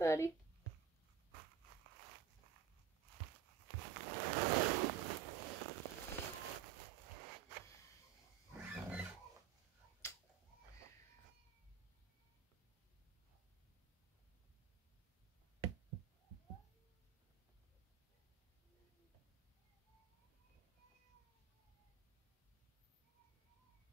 buddy.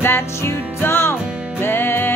that you don't let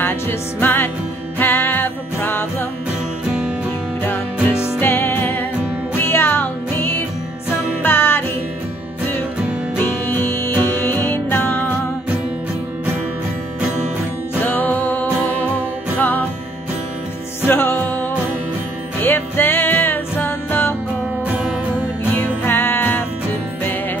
If there's a load you have to bear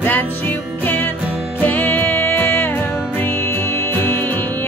that you can't carry,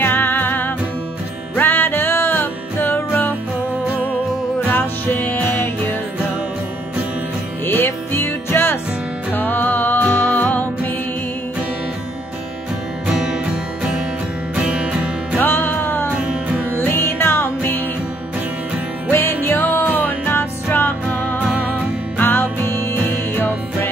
I'm right up the road. I'll share.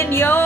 in, yo.